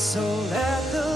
So let the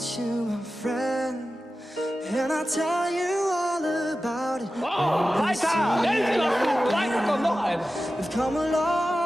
without you, my friend. And I'll tell you all about it. Weiter! Nelson, weiter, komm noch ein! We've come a